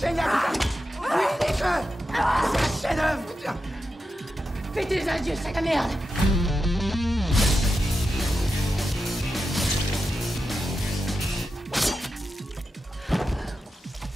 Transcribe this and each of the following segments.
c'est Oui, les jeux C'est un chef-d'œuvre Fais tes adieux, sac à merde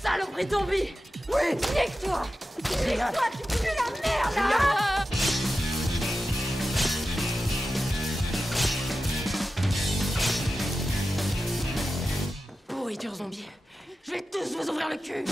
Saloperie zombie Oui Nique-toi Nique-toi, tu pues la merde là Pourriture zombie Je vais tous vous ouvrir le cul